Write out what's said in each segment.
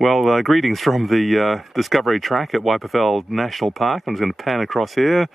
Well, uh, greetings from the uh, Discovery Track at Wyperfeld National Park. I'm just going to pan across here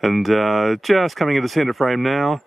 and uh, just coming into center frame now.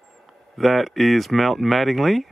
That is Mount Mattingley.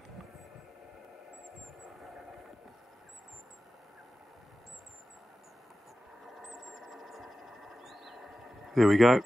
There we go.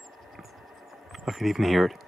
I can even hear it.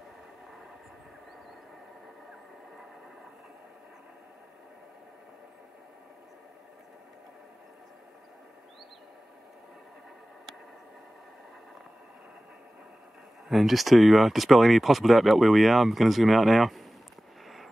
And just to uh, dispel any possible doubt about where we are, I'm going to zoom out now.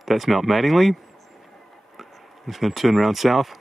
That's Mount Mattingley. I'm just going to turn around south.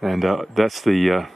And uh, that's the, uh,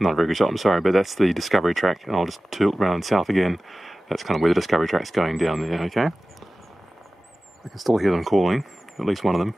not a very good shot, I'm sorry, but that's the Discovery track. And I'll just tilt around south again. That's kind of where the Discovery track's going down there, okay? I can still hear them calling, at least one of them.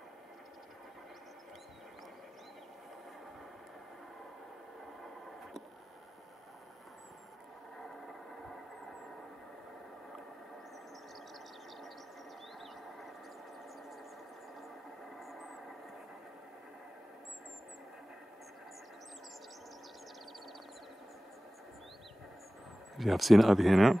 Yeah, I've seen it over here now.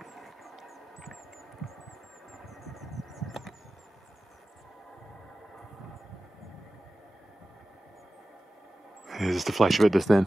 Here's just a flash of it just then.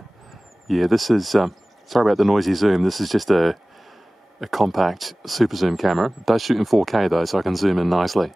Yeah, this is, um, sorry about the noisy zoom, this is just a, a compact super zoom camera. It does shoot in 4K though, so I can zoom in nicely.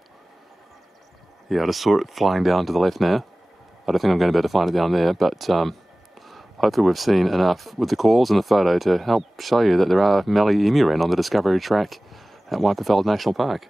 Yeah, I just saw it flying down to the left now. I don't think I'm going to be able to find it down there, but um, hopefully we've seen enough with the calls and the photo to help show you that there are mallee emu wren on the Discovery track at Wyperfeld National Park.